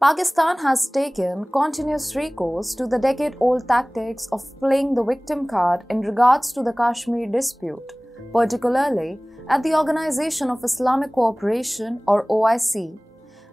Pakistan has taken continuous recourse to the decade old tactics of playing the victim card in regards to the Kashmir dispute, particularly at the Organization of Islamic Cooperation or OIC.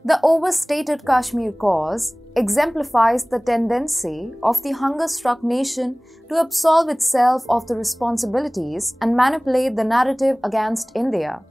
The overstated Kashmir cause exemplifies the tendency of the hunger struck nation to absolve itself of the responsibilities and manipulate the narrative against India.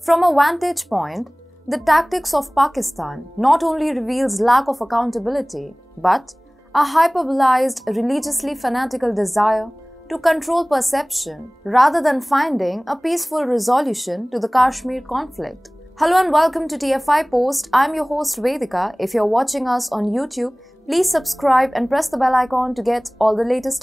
From a vantage point, the tactics of Pakistan not only reveals lack of accountability, but a hyperbolized, religiously fanatical desire to control perception rather than finding a peaceful resolution to the Kashmir conflict. Hello and welcome to TFI Post. I'm your host Vedika. If you're watching us on YouTube, please subscribe and press the bell icon to get all the latest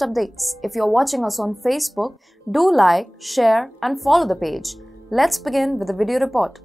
updates. If you're watching us on Facebook, do like, share, and follow the page. Let's begin with the video report.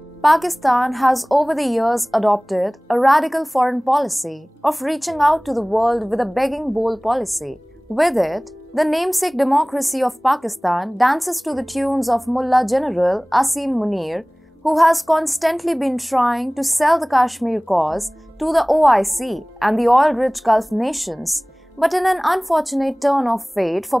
Pakistan has over the years adopted a radical foreign policy of reaching out to the world with a begging bowl policy. With it, the namesake democracy of Pakistan dances to the tunes of Mullah General Asim Munir, who has constantly been trying to sell the Kashmir cause to the OIC and the oil rich Gulf nations. But in an unfortunate turn of fate for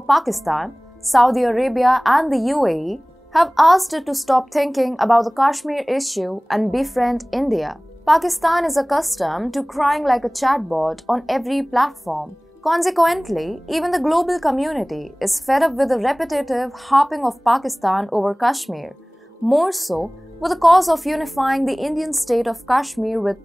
Pakistan, Saudi Arabia, and the UAE have asked it to stop thinking about the Kashmir issue and befriend India. Pakistan is accustomed to crying like a chatbot on every platform. Consequently, even the global community is fed up with the repetitive harping of Pakistan over Kashmir, more so with the cause of unifying the Indian state of Kashmir with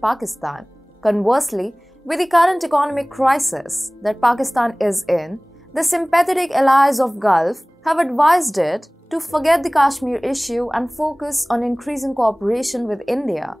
Pakistan. Conversely, with the current economic crisis that Pakistan is in, the sympathetic allies of Gulf have advised it to forget the Kashmir issue and focus on increasing cooperation with India.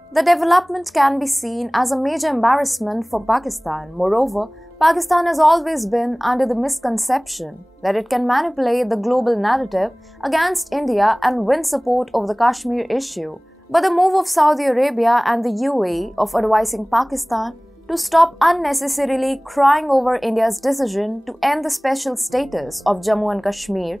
The development can be seen as a major embarrassment for Pakistan. Moreover, Pakistan has always been under the misconception that it can manipulate the global narrative against India and win support over the Kashmir issue. But the move of Saudi Arabia and the UAE of advising Pakistan to stop unnecessarily crying over India's decision to end the special status of Jammu and Kashmir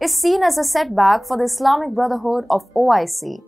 is seen as a setback for the Islamic Brotherhood of OIC.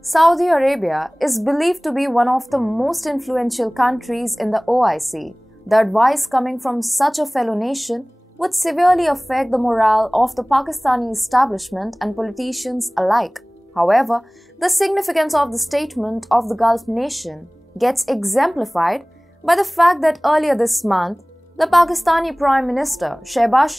Saudi Arabia is believed to be one of the most influential countries in the OIC. The advice coming from such a fellow nation would severely affect the morale of the Pakistani establishment and politicians alike. However, the significance of the statement of the Gulf nation gets exemplified by the fact that earlier this month, the Pakistani Prime Minister Shehbaz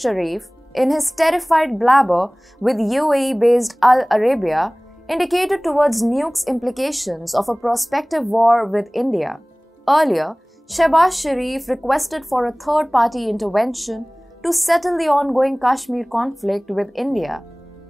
Sharif, in his terrified blabber with UAE based Al Arabiya, indicated towards nukes implications of a prospective war with India. Earlier, Shehbaz Sharif requested for a third party intervention to settle the ongoing Kashmir conflict with India.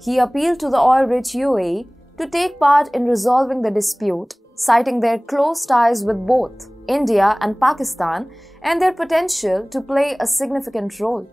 He appealed to the oil rich UAE to take part in resolving the dispute, citing their close ties with both India and Pakistan and their potential to play a significant role.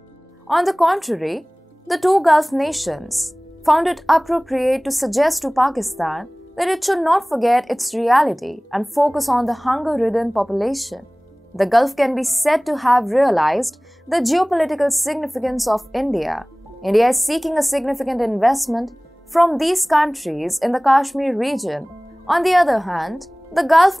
On the contrary, the two Gulf nations found it appropriate to suggest to Pakistan that it should not forget its reality and focus on the hunger ridden population. The Gulf can be said to have realized the geopolitical significance of India. India is seeking a significant investment from these countries in the Kashmir region. On the other hand, the Gulf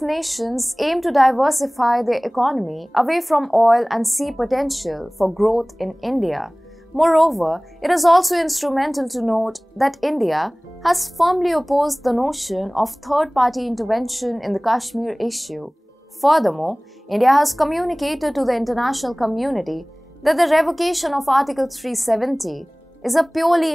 nations aim to diversify their economy away from oil and see potential for growth in India. Moreover, it is also instrumental to note that India has firmly opposed the notion of third party intervention in the Kashmir issue. Furthermore, India has communicated to the international community that the revocation of Article 370 is a purely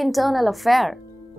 internal affair.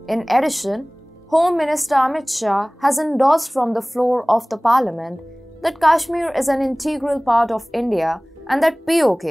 In addition, Home Minister Amit Shah has endorsed from the floor of the parliament that Kashmir is an integral part of India and that POK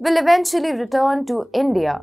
will eventually return to India.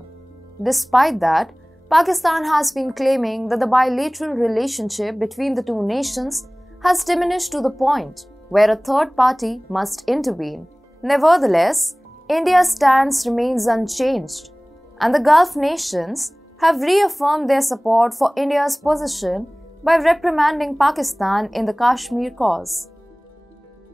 Despite that, Pakistan has been claiming that the bilateral relationship between the two nations has diminished to the point where a third party must intervene. Nevertheless, India's stance remains unchanged, and the Gulf nations have reaffirmed their support for India's position by reprimanding Pakistan in the Kashmir cause.